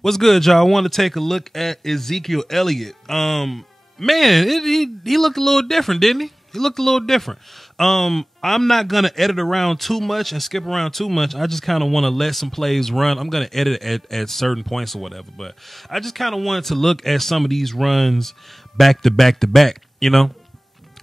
What's good, y'all? I want to take a look at Ezekiel Elliott. Um, man, it, he he looked a little different, didn't he? He looked a little different. Um, I'm not gonna edit around too much and skip around too much. I just kind of want to let some plays run. I'm gonna edit at at certain points or whatever, but I just kind of wanted to look at some of these runs back to back to back. You know,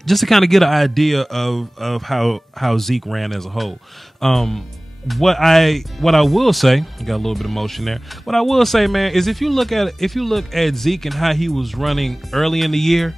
just to kind of get an idea of of how how Zeke ran as a whole. Um, what I what I will say, got a little bit of motion there. What I will say, man, is if you look at if you look at Zeke and how he was running early in the year,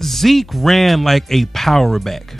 Zeke ran like a power back.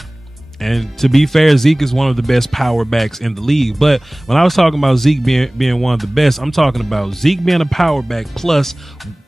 And to be fair, Zeke is one of the best power backs in the league. But when I was talking about Zeke being being one of the best, I'm talking about Zeke being a power back plus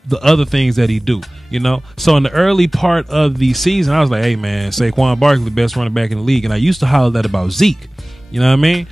the other things that he do. You know, so in the early part of the season, I was like, "Hey, man, Saquon Barkley, the best running back in the league," and I used to holler that about Zeke. You know what I mean?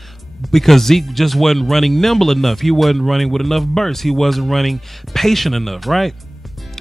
Because Zeke just wasn't running nimble enough. He wasn't running with enough burst. He wasn't running patient enough, right?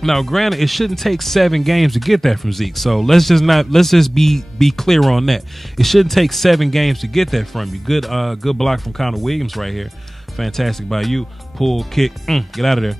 Now, granted, it shouldn't take seven games to get that from Zeke. So let's just not let's just be be clear on that. It shouldn't take seven games to get that from you. Good uh good block from Connor Williams right here. Fantastic by you. Pull, kick, mm, get out of there.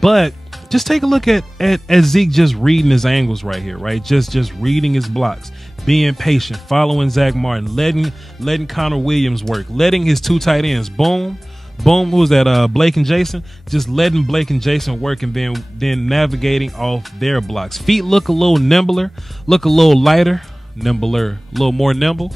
But just take a look at, at at Zeke just reading his angles right here, right? Just just reading his blocks, being patient, following Zach Martin, letting letting Connor Williams work, letting his two tight ends, boom, boom, was that? Uh, Blake and Jason, just letting Blake and Jason work, and then then navigating off their blocks. Feet look a little nimbler, look a little lighter, nimbler, a little more nimble.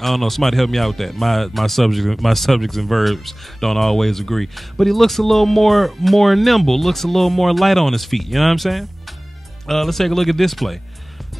I don't know. Somebody help me out with that. My my subjects my subjects and verbs don't always agree. But he looks a little more more nimble. Looks a little more light on his feet. You know what I'm saying? Uh, let's take a look at this play.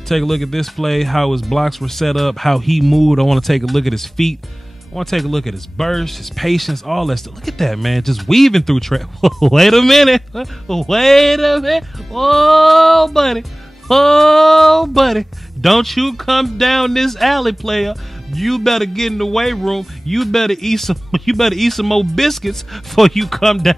Take a look at this play. How his blocks were set up. How he moved. I want to take a look at his feet. I want to take a look at his burst, his patience, all that stuff. Look at that man, just weaving through track. Wait a minute. Wait a minute. Oh, buddy. Oh, buddy. Don't you come down this alley, player you better get in the weight room. You better eat some. You better eat some more biscuits before you come down.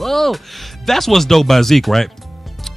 oh, that's what's dope by Zeke, right?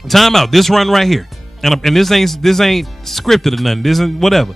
Time out. This run right here, and and this ain't this ain't scripted or nothing. This is whatever.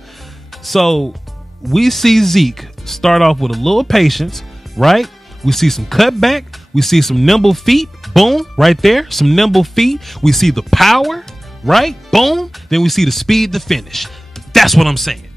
So we see Zeke start off with a little patience, right? We see some cutback. We see some nimble feet. Boom, right there. Some nimble feet. We see the power, right? Boom. Then we see the speed to finish. That's what I'm saying.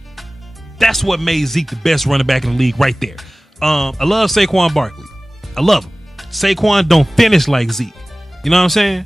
That's what made Zeke the best running back in the league right there. Um, I love Saquon Barkley. I love him. Saquon don't finish like Zeke. You know what I'm saying?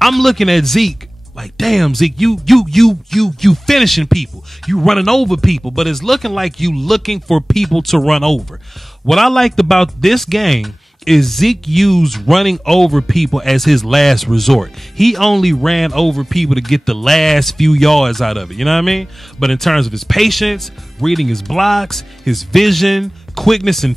I'm looking at Zeke like, damn, Zeke, you you you you you finishing people. You running over people, but it's looking like you looking for people to run over. What I liked about this game is Zeke used running over people as his last resort. He only ran over people to get the last few yards out of it. You know what I mean? But in terms of his patience, reading his blocks, his vision, quickness, and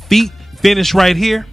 feet, finish right here.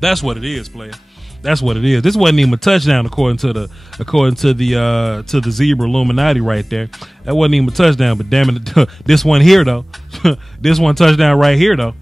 That's what it is, player. That's what it is. This wasn't even a touchdown according to the according to the uh to the zebra Illuminati right there. That wasn't even a touchdown, but damn it, this one here though. this one touchdown right here though.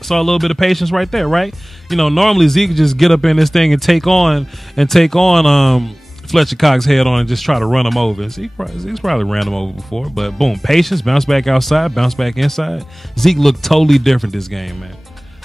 saw a little bit of patience right there, right? You know, normally Zeke just get up in this thing and take on and take on um Fletcher Cox head on and just try to run him over. Zeke probably, Zeke's probably ran him over before, but boom, patience, bounce back outside, bounce back inside. Zeke looked totally different this game, man.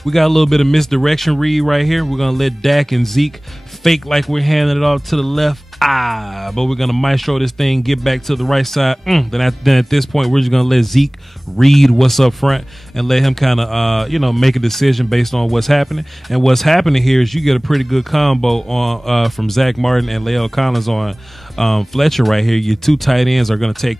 We got a little bit of misdirection read right here. We're gonna let Dak and Zeke fake like we're handing it off to the left ah, but we're gonna maestro this thing, get back to the right side. Mm, then, at, then at this point, we're just gonna let Zeke read what's up front and let him kind of, uh, you know, make a decision based on what's happening. And what's happening here is you get a pretty good combo on uh, from Zach Martin and La'el Collins on um, Fletcher right here. Your two tight ends are gonna take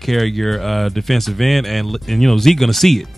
care of your uh, defensive end, and and you know Zeke gonna see it.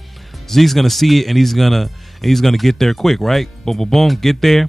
Zeke's gonna see it, and he's gonna he's gonna get there quick, right? Boom, boom, boom, get there.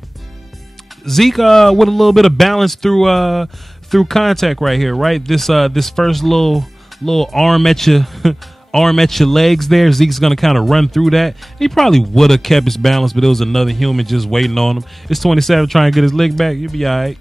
Zeke uh, with a little bit of balance through uh, through contact right here, right? This uh this first little little arm at your arm at your legs there. Zeke's gonna kind of run through that. He probably would have kept his balance, but it was another human just waiting on him. It's 27 trying to get his leg back. You'll be all right.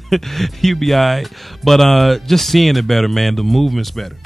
You'll be all right. But uh just seeing it better, man. The movement's better.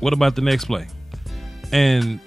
What about the next play? And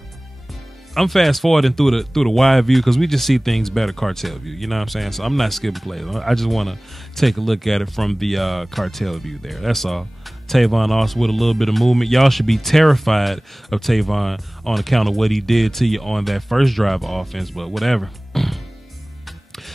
I'm fast forwarding through the through the wide view because we just see things better cartel view. You know what I'm saying? So I'm not skipping plays. I just want to take a look at it from the uh, cartel view there. That's all. Tavon Austin with a little bit of movement. Y'all should be terrified of Tavon on account of what he did to you on that first drive of offense, but whatever.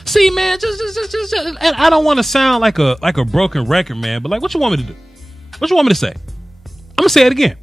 See, man, just, just, just, just, I don't want to sound like a like a broken record, man. But like, what you want me to do? What you want me to say? I'm gonna say it again.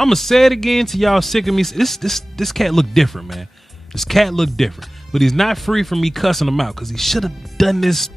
I'm gonna say it again to y'all sick of me. This this this cat look different, man. This cat look different, but he's not free from me cussing him out because he should have done this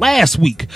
last week.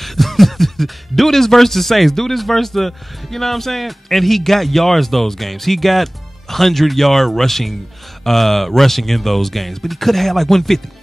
do this versus the Saints. Do this versus the, you know what I'm saying? And he got yards those games. He got hundred yard rushing, uh, rushing in those games. But he could have had like 150.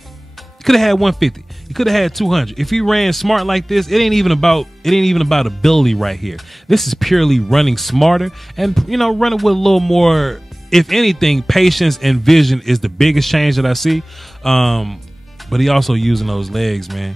He could have had 150. He could have had 200. If he ran smart like this, it ain't even about it ain't even about ability right here. This is purely running smarter and you know running with a little more. If anything, patience and vision is the biggest change that I see. Um, but he also using those legs, man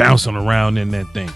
bouncing around in that thing.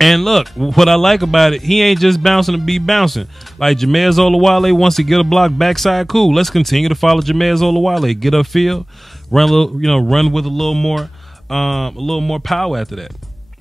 And look, what I like about it, he ain't just bouncing to be bouncing. Like Jamize Olawale wants to get a block backside, cool. Let's continue to follow Jamize Olawale. Get upfield, run a little, you know, run with a little more, um, a little more power after that.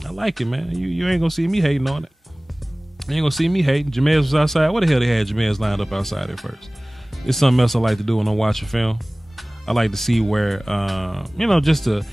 I like it, man. You you ain't gonna see me hating on it. You ain't gonna see me hating. Jamize was outside. What the hell they had Jamize lined up outside at first? It's something else I like to do when I'm watching film. I like to see where, uh, you know, just to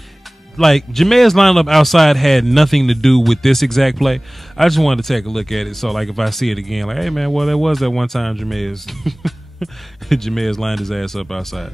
like Jamize lineup outside had nothing to do with this exact play. I just wanted to take a look at it. So like if I see it again, like, hey man, well there was that one time Jamize Jamize lined his ass up outside.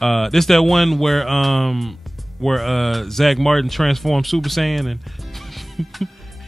Uh this that one where um where uh Zach Martin transformed Super Saiyan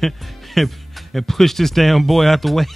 and and, and pushed this damn boy out the way.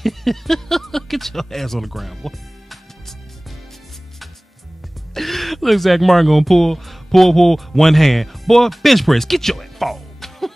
Get your ass on the ground, boy. Look, Zach Martin gonna pull pull, pull, one hand. Boy, bench press, get your ass fall.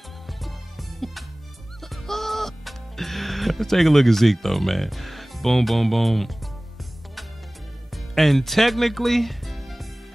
Let's take a look at Zeke though, man. Boom, boom, boom. And technically,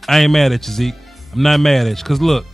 I ain't mad at you, Zeke. I'm not mad at you. Cause look,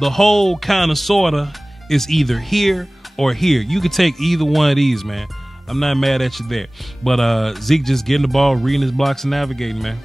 the whole kind of sorta is either here or here. You could take either one of these, man. I'm not mad at you there. But uh Zeke just getting the ball, reading his blocks and navigating, man.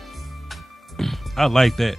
I like that.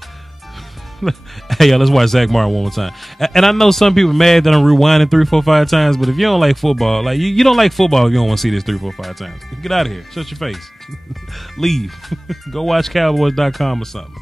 hey, y'all, let's watch Zach Martin one more time. And I know some people mad that I'm rewinding three, four, five times, but if you don't like football, like you, you don't like football, you don't want to see this three, four, five times. Get out of here. Shut your face. Leave. Go watch Cowboys.com or something.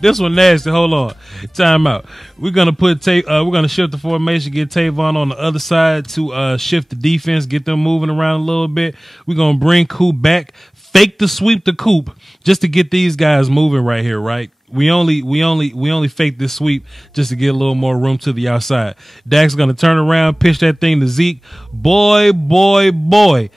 this one nasty. Hold on. Time out. We're gonna put tape. Uh, we're gonna shift the formation. Get Tavon on the other side to uh, shift the defense. Get them moving around a little bit. We're gonna bring Coop back fake the sweep the coop just to get these guys moving right here, right? We only we only we only fake this sweep just to get a little more room to the outside. Dak's gonna turn around, pitch that thing to Zeke. Boy, boy, boy.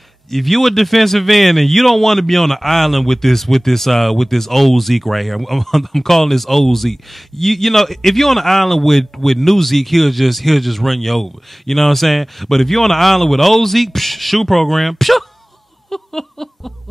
If you a defensive end and you don't want to be on the island with this with this uh with this old Zeke right here, I'm, I'm calling this old Zeke. You you know if you're on the island with with new Zeke, he'll just he'll just run you over. You know what I'm saying? But if you're on the island with old Zeke, psh, shoe program, psh,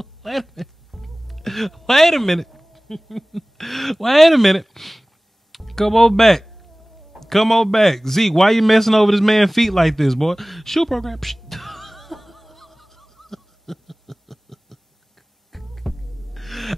Wait a minute. Wait a minute. Wait a minute. Come on back. Come on back. Zeke, why you messing over this man's feet like this, boy? Shoe program.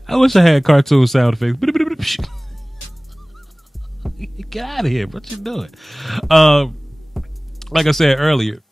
I wish I had cartoon sound effects. Get out of here. What you doing? Um, like I said earlier,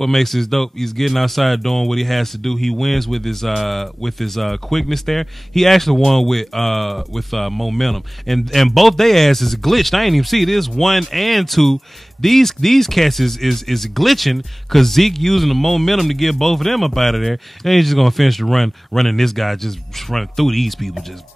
what makes this dope. He's getting outside doing what he has to do. He wins with his uh with his uh quickness there. He actually won with uh with uh momentum. And and both their asses glitched. I ain't even see this one and two. These these cats is is, is glitching because Zeke using the momentum to get both of them up out of there. And he's just gonna finish the run running this guy just running through these people, just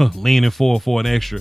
leaning forward for an extra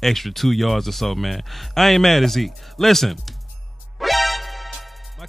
extra two yards or so, man. I ain't mad at Zeke. Listen,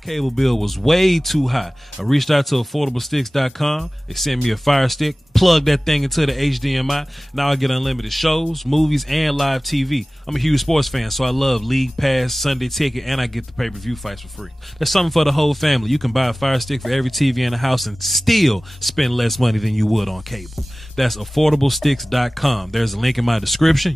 cable bill was way too high. I reached out to affordablesticks.com. They sent me a fire stick, plugged that thing into the HDMI. Now I get unlimited shows, movies, and live TV. I'm a huge sports fan, so I love League Pass, Sunday Ticket, and I get the pay per view fights for free. That's something for the whole family. You can buy a fire stick for every TV in the house and still spend less money than you would on cable. That's affordablesticks.com. There's a link in my description.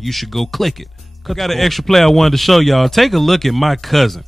You should go click it. I got an extra play I wanted to show y'all. Take a look at my cousin.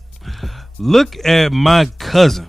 Look at my cousin.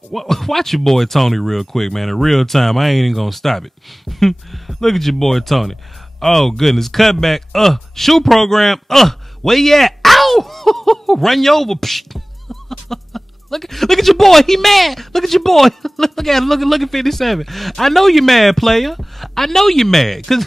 Watch your boy Tony real quick, man. In real time, I ain't even gonna stop it. Look at your boy Tony. Oh goodness, cut back. Uh, shoe program. Uh, where you at? Ow! Run you over. look, look at your boy. He mad. Look at your boy. look at him. Look at look at fifty seven. I know you mad, player. I know you mad. Cause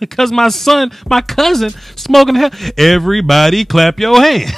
Because my son, my cousin, smoking hell. Everybody clap your hands.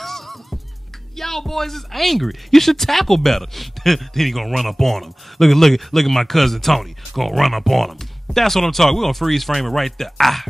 Y'all boys is angry. You should tackle better. then he gonna run up on him. Look at look at look at my cousin Tony. Gonna run up on him. That's what I'm talking. We're gonna freeze frame it right there. Ah.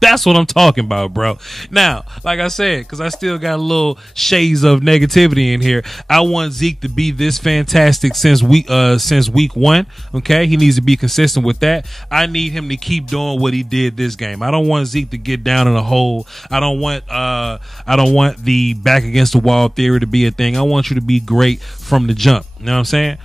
That's what I'm talking about, bro. Now, like I said, because I still got a little shades of negativity in here. I want Zeke to be this fantastic since week uh since week one. Okay, he needs to be consistent with that. I need him to keep doing what he did this game. I don't want Zeke to get down in a hole. I don't want uh I don't want the back against the wall theory to be a thing. I want you to be great from the jump. You know what I'm saying?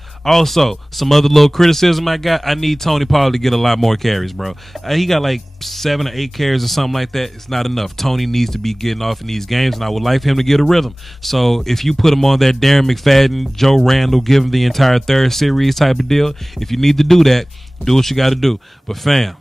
Also, some other little criticism I got. I need Tony Pollard to get a lot more carries, bro. Uh, he got like seven or eight carries or something like that. It's not enough. Tony needs to be getting off in these games, and I would like him to get a rhythm. So if you put him on that Darren McFadden, Joe Randle, give him the entire third series type of deal. If you need to do that, do what you got to do. But fam,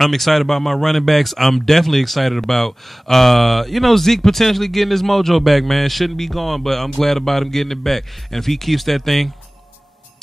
I'm excited about my running backs. I'm definitely excited about, uh, you know, Zeke potentially getting his mojo back, man. Shouldn't be gone, but I'm glad about him getting it back. And if he keeps that thing,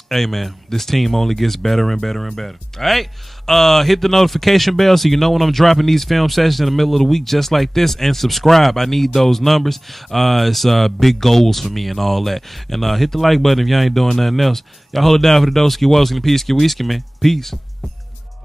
hey man, this team only gets better and better and better. All right. Uh, hit the notification bell so you know when I'm dropping these film sessions in the middle of the week, just like this, and subscribe. I need those numbers. Uh, it's uh big goals for me and all that. And uh, hit the like button if y'all ain't doing nothing else. Y'all hold it down for the Doski Woski and Peace Whiskey, man. Peace.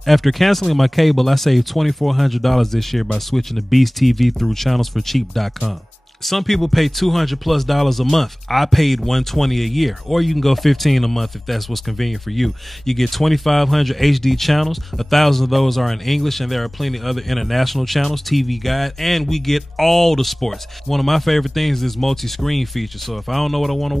After canceling my cable, I saved $2,400 this year by switching to Beast TV through channelsforcheap.com. Some people pay 200 plus dollars a month. I paid 120 a year, or you can go 15 a month if that's what's convenient for you. You get 2,500 HD channels. A thousand of those are in English, and there are plenty other international channels, TV Guide, and we get all the sports. One of my favorite things is multi-screen feature. So if I don't know what I want to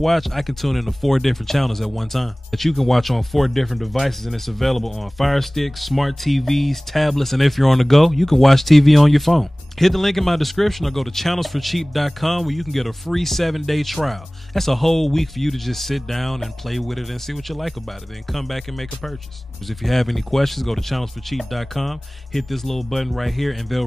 watch, I can tune into four different channels at one time. That you can watch on four different devices, and it's available on Fire Sticks, smart TVs, tablets, and if you're on the go, you can watch TV on your phone. Hit the link in my description or go to channelsforcheap.com where you can get a free seven day trial. That's a whole week for you to just sit down and play with it and see what you like about it. Then come back and make a purchase. If you have any questions, go to channelsforcheap.com, hit this little button right here, and they'll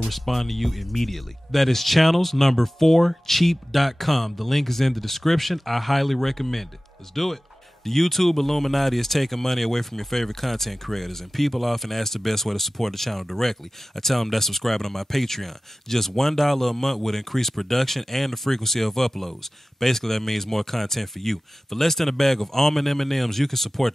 respond to you immediately. That is channels number four cheap.com. The link is in the description. I highly recommend it. Let's do it. The YouTube Illuminati is taking money away from your favorite content creators, and people often ask the best way to support the channel directly. I tell them that subscribing to my Patreon. Just $1 a month would increase production and the frequency of uploads. Basically, that means more content for you. For less than a bag of almond M&Ms, you can support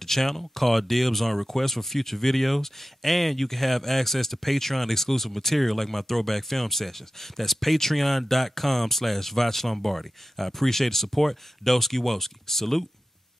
the channel, call dibs on requests for future videos, and you can have access to Patreon exclusive material like my throwback film sessions. That's patreon.com slash Voch Lombardi. I appreciate the support. Doski Woski. Salute.